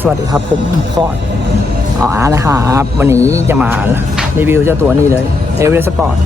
สวัสดีครับผมฟอร์ดอ๋อนะครับ วันนี้จะมารีวิวเจ้าตัวนี้เลยเอเวอเรสปอร์ต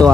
ตัว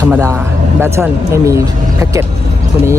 ธรรมดาแบทเทิลไม่มีแพ็กเกจตัวนี้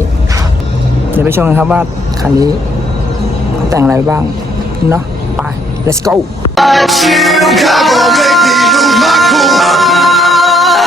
เดี๋ยวไปชมกันครับว่าคันนี้แต่งอะไรบ้างเนาะไป let's go Chicago make me lose my cool.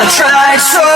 I tried so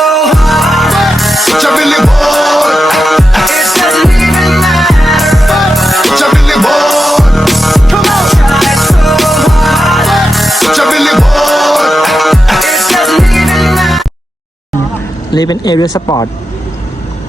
hard, What you really want? นี่เป็นเอเ a สปอร์ต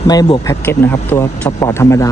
ไม่บวกแพ็กเกจนะครับ ตัวสปอร์ตธรรมดา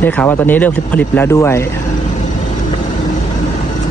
ได้ข่าวว่าตอนนี้เริ่มผลิตแล้วด้วย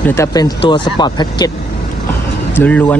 เดี๋ยวจะเป็นตัวสปอร์ตแพ็กเกจล้วน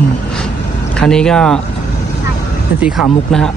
ๆคันนี้ก็เป็นสีขาวมุกนะฮะ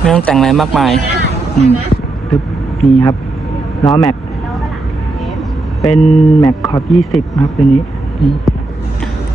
ไม่ต้องแต่งอะไรมากมาย อืมทึบนี่ครับล้อแม็ก เป็นแม็กขอบยี่สิบครับตัวนี้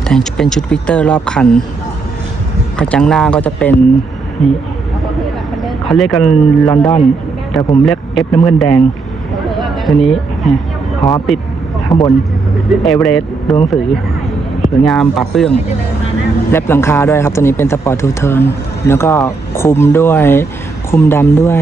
แต่งเป็นชุดวิกเตอร์รอบคัน กระจังหน้าก็จะเป็นนี่เขาเรียกกันลอนดอน แต่ผมเรียกเอฟน้ำเงินแดง ตัวนี้เนี่อติดข้างบน เอเวอเรสต์ดวงสือสวยงามปรับเปื้องแลบหลังคาด้วยครับ ตัวนี้เป็นสปอร์ตทูเทิร์นแล้วก็คุมด้วย คุมดำด้วย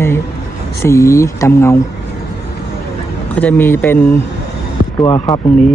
สีดำเงา ก็จะมีเป็นตัวครอบตรงนี้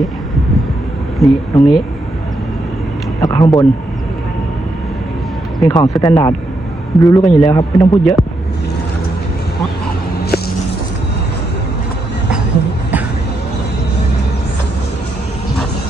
นี่ตรงนี้ แล้วก็ข้างบน เป็นของสแตนดาร์ดรู้ๆกันอยู่แล้วครับ ไม่ต้องพูดเยอะ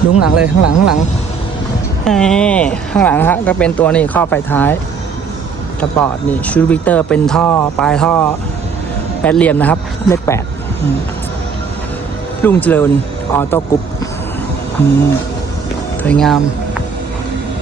ดูข้างหลังเลยข้างหลังข้างหลังข้างหลังนะฮะก็เป็นตัวนี้ข้อไฟท้ายสปอร์ตนี่ชูวิกเตอร์เป็นท่อปลายท่อแปดเหลี่ยมนะครับ เลขแปดลุงเจริญออโต้กรุ๊ปสวยงาม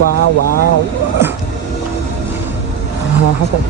ว้าวว้าวอ่าครับผม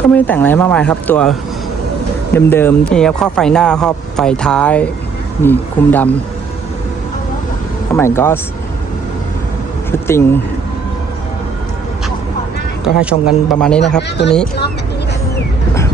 ก็ไม่ได้แต่งอะไรมากมายครับ ตัวเดิมๆนี่ครับครอไฟหน้าครอไฟท้าย นี่คุมดำสมัยก็สติงก็ให้ชมกันประมาณนี้นะครับ ตัวนี้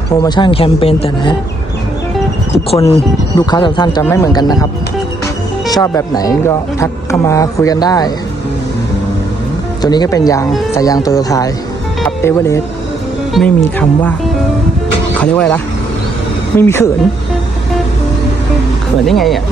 โปรโมชั่นแคมเปญแต่ละทุกคนลูกค้าแต่ละท่านจะไม่เหมือนกันนะครับ ชอบแบบไหนก็ทักเข้ามาคุยกันได้ ตัวนี้ก็เป็นยางแต่ยางโตโยต้าอัพเอเวอเรสต์ไม่มีคำว่า เขาเรียกว่าอะไรนะไม่มีเขิน เขินได้ไงอะ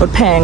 รถแพง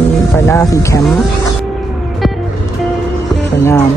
มีไฟหน้าสีแคมป์สวยงาม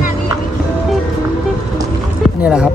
นี่แหละครับ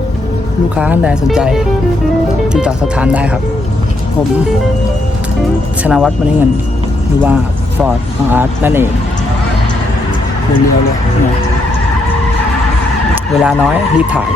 ลูกค้าท่านใดสนใจ ติดต่อสถามได้ครับ ผมชนะวัฒน์มณีเงิน หรือว่าฟอร์ดอาร์ตนั่นเองเร็วๆเลยเนี่ยเวลาน้อยรีบถ่าย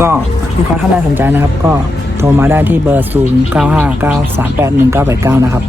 ก็ลูกค้าท่านใดสนใจนะครับ ก็โทรมาได้ที่เบอร์ 0 9 5 9 3 8 1 9 8 9 นะครับ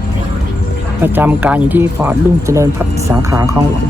ประจำการอยู่ที่ฟอร์ดรุ่งเจริญพัฒสาขาคลองหลวง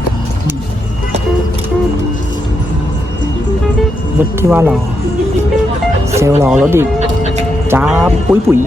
รถที่ว่าเราเซลล์รอรถดิบจ้าปุ๋ยปุ๋ย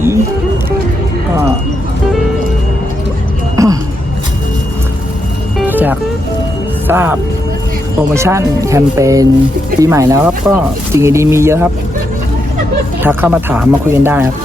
จากทราบโปรโมชั่นแคมเปญปีใหม่แล้วครับ ก็สิ่งดีมีเยอะครับ ทักเข้ามาถามมาคุยกันได้ครับ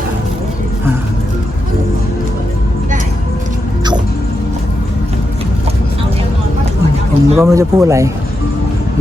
ผมก็ไม่จะพูดอะไร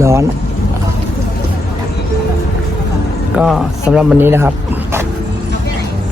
ร้อน ก็สำหรับวันนี้นะครับ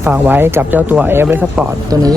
ฝากไว้กับเจ้าตัว a อ r ร s p o r t ตัวนี้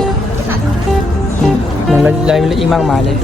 อืมมันได้อีกมากมายเลย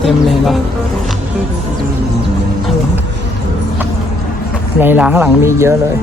เต็มเลยเห็นปะในร้านข้างหลังมีเยอะเลย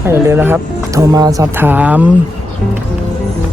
ก็อย่าลืมนะครับ โทรมาสอบถาม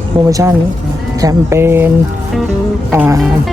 โปรโมชั่นแคมเปญ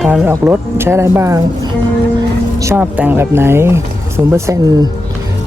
การออกรถใช้อะไรบ้าง ชอบแต่งแบบไหนศูนเปอร์เซนต์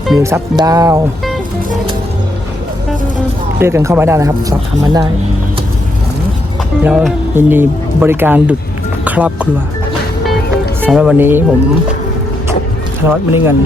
หรือซับดาว เรียกกันเข้ามาได้นะครับ สอบถามมาได้แล้วยินดีบริการดุดครอบครัวสำหรับวันนี้ผมธนวัฒน์มณีเงิน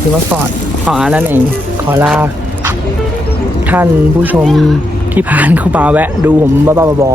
ที่วัดฟอร์ดอ๋อนั่นเอง ขอลาท่านผู้ชมที่ผ่านเข้ามาแวะ ดูผมบ้าๆบอ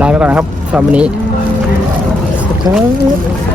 ลาไปก่อนนะครับสำหรับวันนี้ครับ